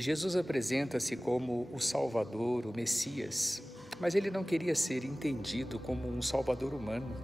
Jesus apresenta-se como o Salvador, o Messias, mas ele não queria ser entendido como um Salvador humano.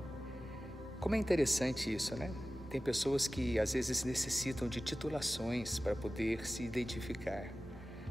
Como é interessante isso, né? Tem pessoas que às vezes necessitam de titulações para poder se identificar.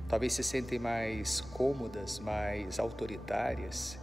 Talvez se sentem mais cômodas, mais autoritárias.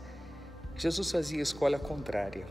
Jesus fazia a escolha contrária.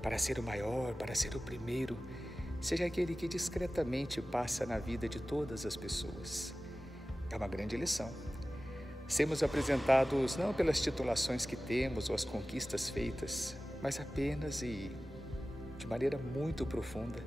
Para ser o maior, para ser o primeiro, seja aquele que discretamente passa na vida de todas as pessoas. É uma grande lição. Sermos apresentados não pelas titulações que temos ou as conquistas feitas, mas apenas e de maneira muito profunda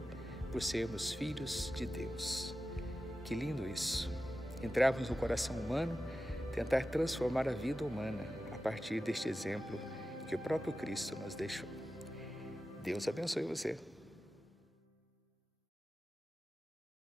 por sermos filhos de Deus. Que lindo isso! Entrarmos no coração humano, tentar transformar a vida humana a partir deste exemplo que o próprio Cristo nos deixou. Deus abençoe você.